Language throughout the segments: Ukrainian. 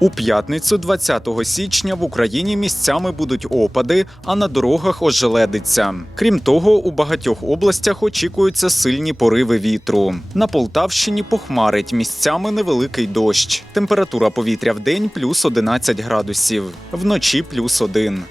У п'ятницю, 20 січня, в Україні місцями будуть опади, а на дорогах ожеледиться. Крім того, у багатьох областях очікуються сильні пориви вітру. На Полтавщині похмарить місцями невеликий дощ. Температура повітря в день плюс 11 градусів, вночі плюс 1.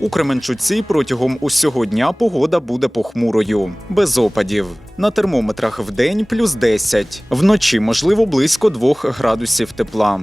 У Кременчуці протягом усього дня погода буде похмурою, без опадів. На термометрах в день плюс 10, вночі можливо близько 2 градусів тепла.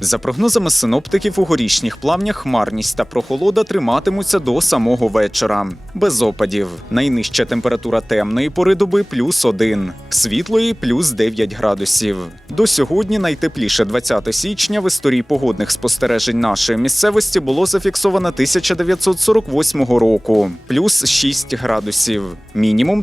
За прогнозами синоптиків, у горішніх плавнях хмарність та прохолода триматимуться до самого вечора. Без опадів. Найнижча температура темної пори доби плюс 1, світлої плюс 9 градусів. До сьогодні найтепліше 20 січня в історії погодних спостережень нашої місцевості було зафіксовано 1948 року, плюс 6 градусів. Мінімум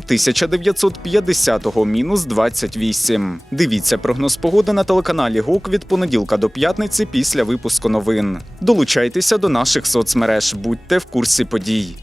1950-го мінус 28. Дивіться прогноз погоди на телеканалі ГУК від понеділка до п'ятниці після випуску новин. Долучайтеся до наших соцмереж, будьте в курсі подій.